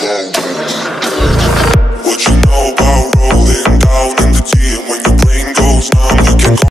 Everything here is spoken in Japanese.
go, go, go.